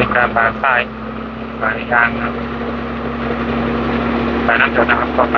เป็นการบานทรายบานยางนะครับไปน้ำจดนะครับต่อไป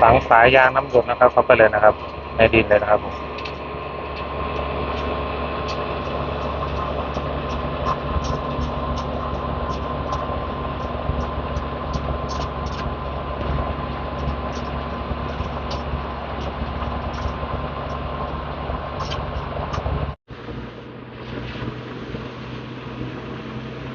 ฝังสายยางน้ำหยดนะครับเข้าไปเลยนะครับ ในดินเลยนะครับผม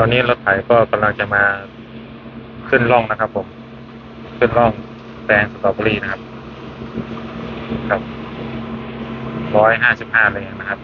ตอนนี้รถไถก็กำลังจะมาขึ้นร่องนะครับ ผม ขึ้นร่องแปลงสตรอเบอรี่นะครับ ครับร้อยห้าสิบห้าเลยนะครับ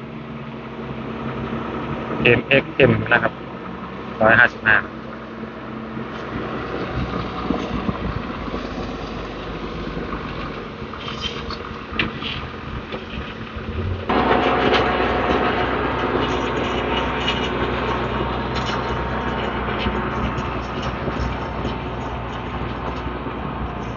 MXM นะครับร้อยห้าสิบห้า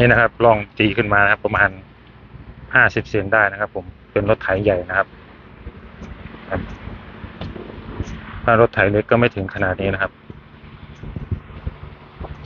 นี่นะครับลองตีขึ้นมานะครับ ประมาณห้าสิบเซนได้นะครับ ผมเป็นรถไถใหญ่นะครับถ้ารถไถเล็กก็ไม่ถึงขนาดนี้นะครับ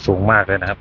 สูงมากเลยนะครับ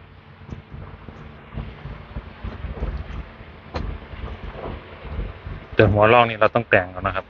เดินหัวล่องนี่เราต้องแต่งก่อนนะครับ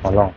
หัวล่อง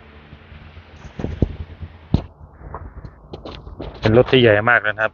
เป็นรถที่ใหญ่มากนะครับ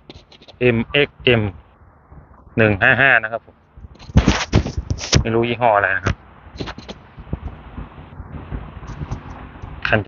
MXM หนึ่งห้าห้านะครับผมไม่รู้ยี่ห้ออะไรนะครับคัน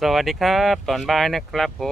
สวัสดีครับ ตอนบ่ายนะครับผ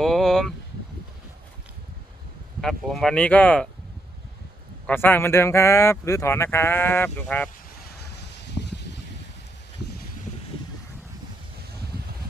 ม ครับผมวันนี้ก็ก่อสร้างเหมือนเดิมครับ หรือถอนนะครับ ดูครับ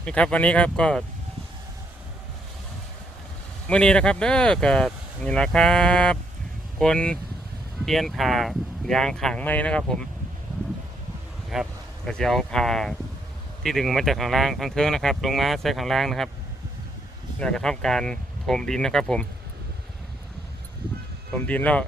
นี่ครับวันนี้ครับก็มื่อนี้นะครับ เด้อกับนี่แหละครับคนเปลี่ยนผ่ายางขังไม่นะครับ ผมนะครับก็จะเอาผ่าที่ดึงมาจากข้างล่างข้างเทิงนะครับ ลงมาใส่ข้างล่างนะครับแล้วก็ทำการถมดินนะครับ ผมถมดินแล้ว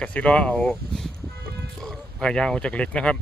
กสิรอเอาผ่ายางออกจากเหล็กนะครับ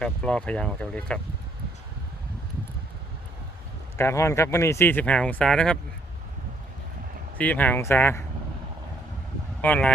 ครับรอพยางออกจาเล็กครับ การฮ้อนครับวันนี้ 45 องศานะครับ 45 องศาฮ้อนไร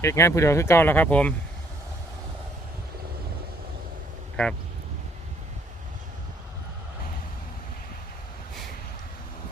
เอกงานผู้เดียวคือเก่าแล้วครับผม ครับ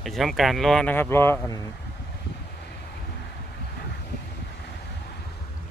ไปทำการรอนะครับรออัน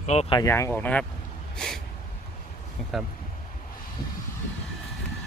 ก็ผ่ายางออกนะครับนะครับ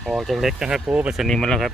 ออกจากเล็กนะครับโอ้เป็นสนิมมันแล้วครับ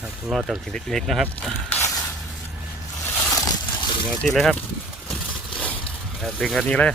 ครับรอดจากจุดเล็กๆนะครับดึงเอาที่เลยครับครับดึงอันนี้เลย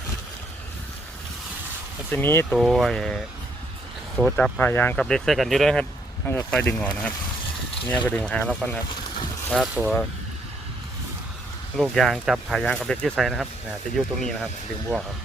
มันจะมีตัวไอ้ตัวจับผ่ายางกับเล็กใส่กันอยู่ด้วยครับให้เราค่อยดึงออกนะครับเนี่ยก็ดึงหาแล้วกันครับว่าตัว ลูกยางจับผายางกับเล็กยืดใส่นะครับอ่าจะอยู่ตรงนี้นะครับดึงบ่วงครับ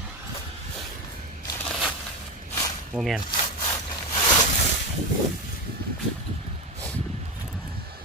โมเมน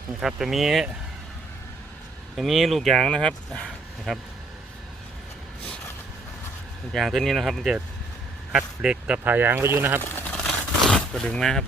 นี่ครับจะมีจะมีลูกยางนะครับนะครับลูกยางตัวนี้นะครับ มันจะคัดเหล็กกับผายางไว้อยู่นะครับ ก็ดึงมาครับ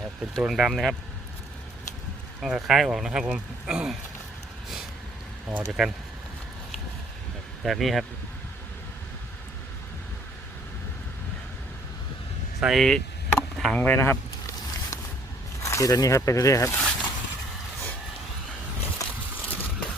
ครับเป็นตัวดำนะครับ ต้องคล้ายออกนะครับผมออกจากกัน แบบนี้ครับ ใส่ถังไว้นะครับที่ตัวนี้ครับไปเรื่อยๆครับ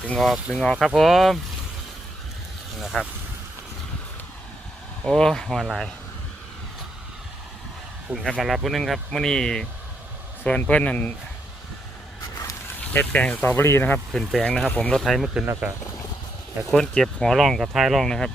ดึงออกดึงออกครับผมนะครับ โอ้หัวไหลายคุณครับมารับผู้นึงครับมื่อนี้ส่วนเพื่อนนั่น เฮ็ดแปลงสตรอเบอรี่นะครับขึ้นแปลงนะครับ ผมรถไถเมื่อคืนแล้วก็แต่คนเก็บหัวร่องกับท้ายร่องนะครับ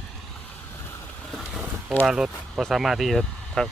เพราะว่ารถก็สามารถที่จะครับ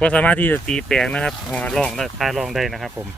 ก็สามารถที่จะตีแปลงนะครับหัวร่องและท้ายร่องได้นะครับ ผม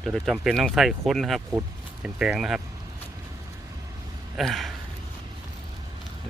โดยจำเป็นต้องใช้ค้นนะครับ ขุดเป็นแปลงนะครับ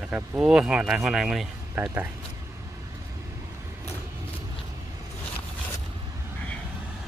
นะครับโอ้ยหอดหลายหอดหลายมานี่ตายตาย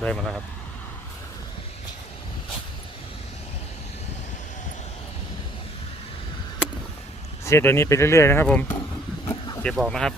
ได้มาแล้วครับ เสียดแบบนี้ไปเรื่อยๆนะครับ ผมเก็บออกนะครับ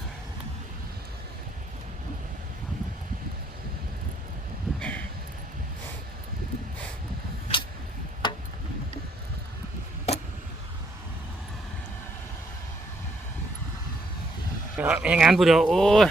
ครับงานผู้เดียวโอ้ย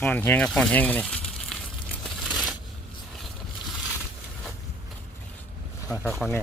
ห่อนแห้งครับห่อนแห้งมานี่ มาครับคนนี้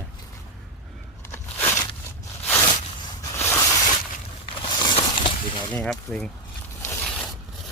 ดึงเอานี่ครับดึง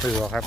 ถือเอาครับ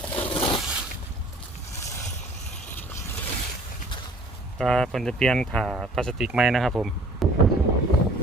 ก็เพิ่นจะเปลี่ยนผ่าพลาสติกใหมนะครับ ผม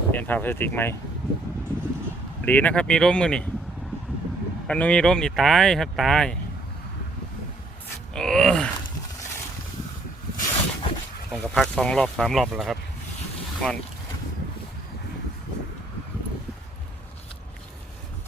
เปลี่ยนผ่าพลาสติกใหมดีนะครับ มีร่มมือนี่คันบ่มีร่มนี่ตายครับตายผมก็พักสองรอบสามรอบแล้วครับ มัน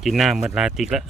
กินหน้าเหมือนลาติกแล้ว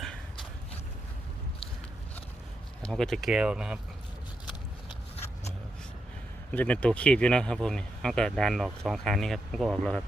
แล้วมันก็จะแกวนะครับมันจะเป็นตัวขีบอยู่นะครับผมนี่เขาก็ดันออกสองขานี้ครับมันก็ออกแล้วครับ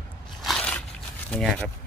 ไม่ยากครับ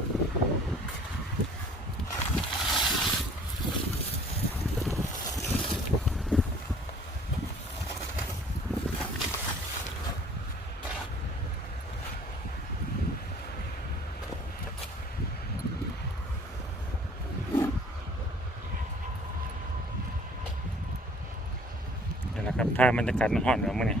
นี่นะครับถ้ามันจะกัดมันห่อนออกมาเนี่ย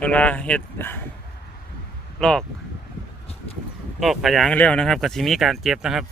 เวลาเห็ดลอกลอกพยางแล้วนะครับก็สิมีการเจ็บนะครับ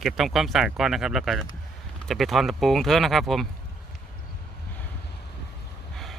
เก็บทำความสะอาดก่อนนะครับ แล้วก็จะไปทอนตะปูงเธอนะครับ ผม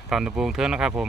ทอนตะปูงเธอนะครับ ผม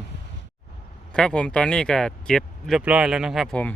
ครับผมตอนนี้ก็เจ็บเรียบร้อยแล้วนะครับ ผม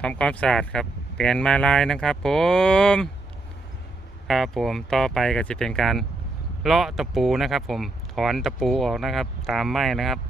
ทำความสะอาดครับ เปลี่ยนมาลายนะครับ ผมครับผมต่อไปก็จะเป็นการเลาะตะปูนะครับ ผม ถอนตะปูออกนะครับ ตามไม้นะครับ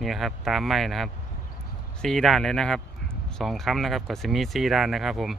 นี่ครับตามไม้นะครับสี่ด้านเลยนะครับสองค้ำนะครับก็จะมีสี่ด้านนะครับ ผม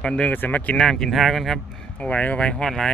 ก่อนเดินก็จะมากินน้ำกินท่ากันครับเอาไว้เอาไว้ห้อนไร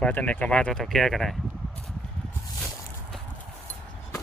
ว่าจะไหนกระบาตัวเถ่าแก่ก็ได้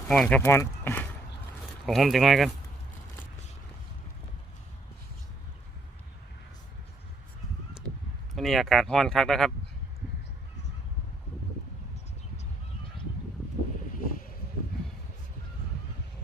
ห้อนครับห้อนผมห่มจังน้อยกัน นี้อากาศร้อนคักนะครับ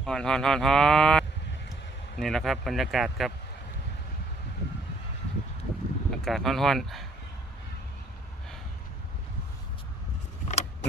ร้อนร้อนร้อนร้อนนี่แหละครับบรรยากาศครับ อากาศร้อนร้อน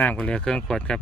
น้ำก็เหลือเครื่องขวดครับ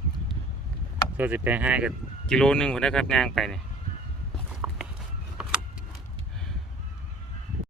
เพื่อจะไปให้กับกิโลหนึงคนนะครับย่างไปเนี่ย